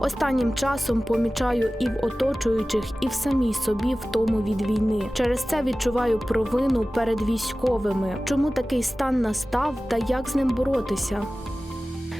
Останнім часом помічаю і в оточуючих, і в самій собі втому від війни. Через це відчуваю провину перед військовими. Чому такий стан настав та як з ним боротися?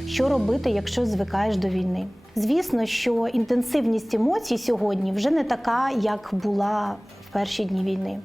Що робити, якщо звикаєш до війни? Звісно, що інтенсивність емоцій сьогодні вже не така, як була в перші дні війни.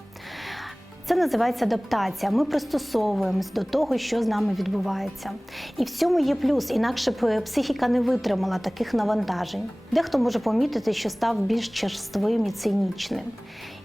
Це називається адаптація. Ми пристосовуємось до того, що з нами відбувається. І в цьому є плюс, інакше б психіка не витримала таких навантажень. Дехто може помітити, що став більш черствим і цинічним.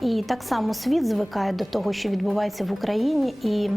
І так само світ звикає до того, що відбувається в Україні, і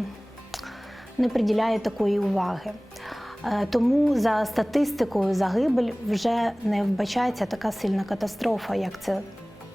не приділяє такої уваги. Е, Тому за статистикою загибель вже не вбачається така сильна катастрофа, як це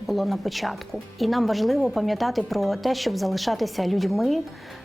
було на початку. І нам важливо пам'ятати про те, щоб залишатися людьми,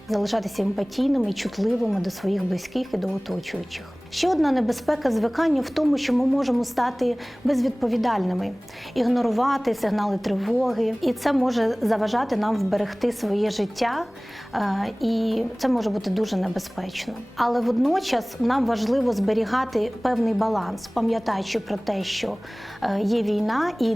залишатися емпатійними і чутливими до своїх близьких і до оточуючих. Ще одна небезпека звикання в тому, що ми можемо стати безвідповідальними, ігнорувати сигнали тривоги, і це може заважати нам вберегти своє життя, е, і це може бути дуже небезпечно. Але водночас нам важливо зберігати певний баланс, пам'ятаючи про те, що е, є війна, і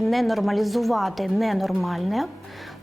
не нормалізувати ненормальне.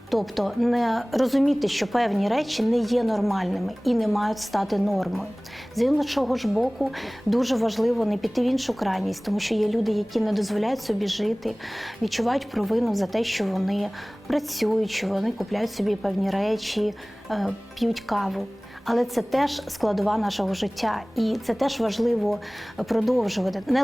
Тобто не розуміти, що певні речі не є нормальними і не мають стати нормою. З іншого ж боку, дуже важливо не піти в іншу крайність, тому що є люди, які не дозволяють собі жити, відчувають провину за те, що вони працюють, що вони купляють собі певні речі, е, п'ють каву. Але це теж складова нашого життя, і це теж важливо продовжувати не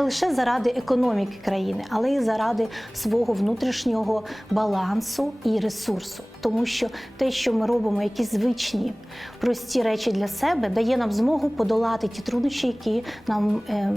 лише заради економіки країни, але й заради свого внутрішнього балансу і ресурсу. Тому що те, що ми робимо, якісь звичні прості речі для себе, дає нам змогу подолати ті труднощі, які нам е,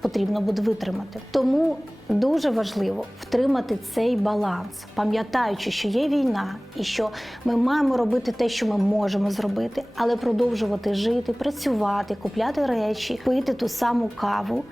потрібно буде витримати. Тому дуже важливо втримати цей баланс, пам'ятаючи, що є війна, і що ми маємо робити те, що ми можемо зробити, але продовжувати жити, працювати, купляти речі, пити ту саму каву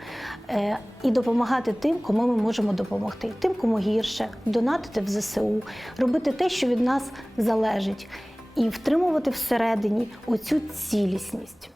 е, і допомагати тим, кому ми можемо допомогти, тим, кому гірше, донатити в ЗСУ, робити те, що від нас залежить, і втримувати всередині оцю цілісність.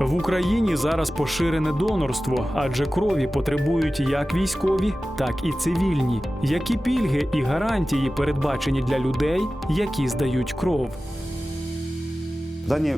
В Україні зараз поширене донорство, адже крові потребують як військові, так і цивільні. Які пільги і гарантії передбачені для людей, які здають кров? Дані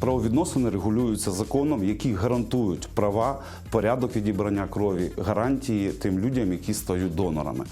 правовідносини регулюються законом, які гарантують права, порядок відібрання крові, гарантії тим людям, які стають донорами.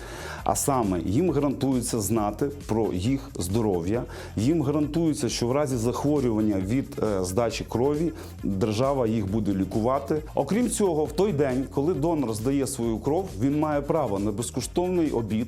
А саме їм гарантується знати про їх здоров'я, їм гарантується, що в разі захворювання від е, здачі крові держава їх буде лікувати. Окрім цього, в той день, коли донор здає свою кров, він має право на безкоштовний обід,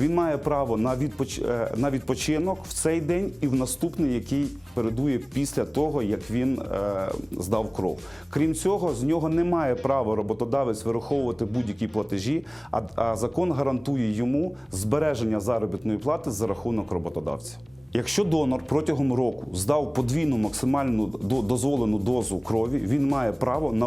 він має право на, е, на відпочинок в цей день і в наступний, який передує після того, як він е, здав кров. Крім цього, з нього не має права роботодавець вираховувати будь-які платежі, а, а закон гарантує йому збереження заробітної плати за рахунок роботодавця. Якщо донор протягом року здав подвійну максимальну до- дозволену дозу крові, він має право на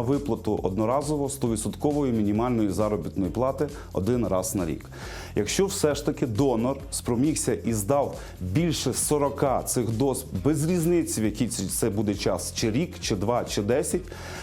виплату одноразово 100% мінімальної заробітної плати один раз на рік. Якщо все ж таки донор спромігся і здав більше 40 цих доз без різниці, в який це- буде час, чи рік, чи два, чи 10,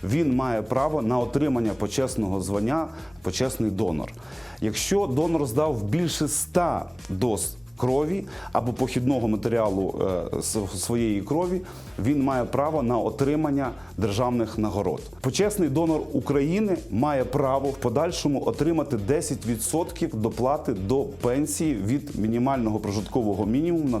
він має право на отримання почесного звання почесний донор. Якщо донор здав більше 100 доз крові або похідного матеріалу е, своєї крові, він має право на отримання державних нагород. Почесний донор України має право в подальшому отримати 10% доплати до пенсії від мінімального прожиткового мінімуму на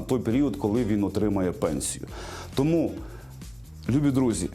той період, коли він отримає пенсію. Тому, любі друзі.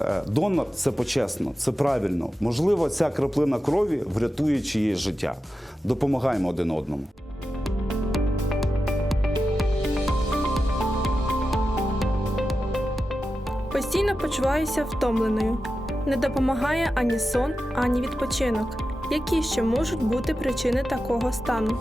е, Донор це почесно, це правильно. Можливо, ця краплина крові врятує чиєсь життя. Допомагаємо один одному. Постійно почуваюся втомленою. Не допомагає ані сон, ані відпочинок. Які ще можуть бути причини такого стану?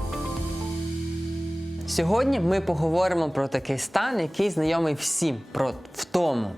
Сьогодні ми поговоримо про такий стан, який знайомий всім про втому.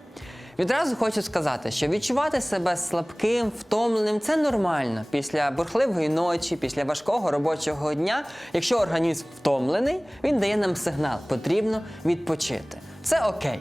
Відразу хочу сказати, що відчувати себе слабким, втомленим це нормально. Після бурхливої ночі, після важкого робочого дня, якщо організм втомлений, він дає нам сигнал, потрібно відпочити. Це окей.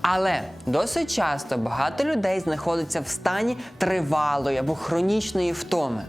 Але досить часто багато людей знаходяться в стані тривалої або хронічної втоми.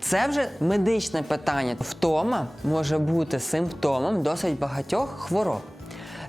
Це вже медичне питання. Втома може бути симптомом досить багатьох хвороб.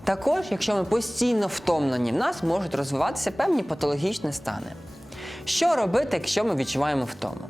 Також, якщо ми постійно втомлені, в нас можуть розвиватися певні патологічні стани. Що робити, якщо ми відчуваємо втому?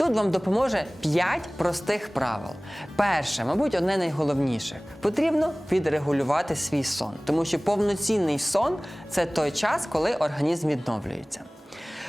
Тут вам допоможе 5 простих правил. Перше, мабуть, одне з найголовніших. Потрібно відрегулювати свій сон, тому що повноцінний сон це той час, коли організм відновлюється.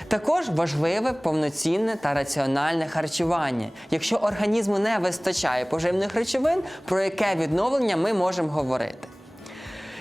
Також важливе повноцінне та раціональне харчування. Якщо організму не вистачає поживних речовин, про яке відновлення ми можемо говорити.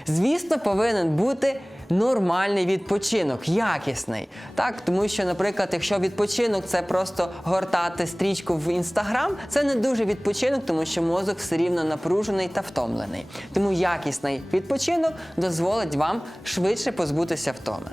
Звісно, повинен бути нормальний відпочинок, якісний. Так, тому що, наприклад, якщо відпочинок це просто гортати стрічку в інстаграм, це не дуже відпочинок, тому що мозок все рівно напружений та втомлений. Тому якісний відпочинок дозволить вам швидше позбутися втоми.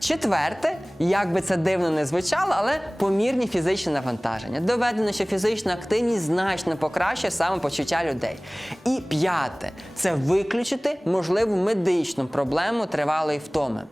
Четверте, як би це дивно не звучало, але помірні фізичні навантаження. Доведено, що фізична активність значно покращує самопочуття людей. І п'яте це виключити можливу медичну проблему тривалої втоми.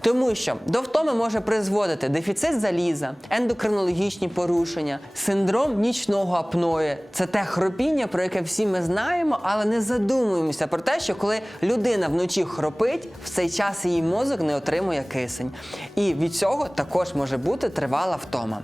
Тому що до втоми може призводити дефіцит заліза, ендокринологічні порушення, синдром нічного апної. Це те хропіння, про яке всі ми знаємо, але не задумуємося про те, що коли людина вночі хропить, в цей час її мозок не отримує кисень. І від цього також може бути тривала втома.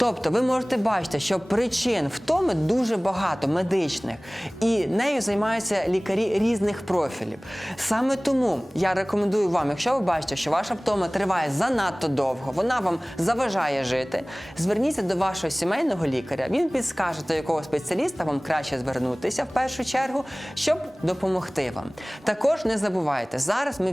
Тобто ви можете бачити, що причин втоми дуже багато медичних, і нею займаються лікарі різних профілів. Саме тому я рекомендую вам, якщо ви бачите, що ваша втома триває занадто довго, вона вам заважає жити, зверніться до вашого сімейного лікаря. Він підскаже, до якого спеціаліста вам краще звернутися в першу чергу, щоб допомогти вам. Також не забувайте, зараз ми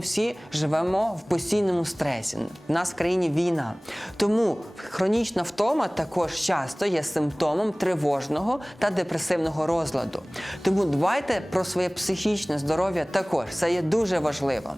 всі живемо в постійному стресі. У нас в країні війна. Тому хронічна втома також часто є симптомом тривожного та депресивного розладу. Тому дбайте про своє психічне здоров'я також. Це є дуже важливо.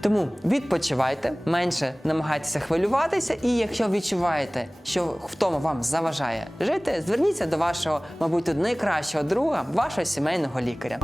Тому відпочивайте, менше намагайтеся хвилюватися, і якщо відчуваєте, що втома вам заважає жити, зверніться до вашого, мабуть, найкращого друга, вашого сімейного лікаря.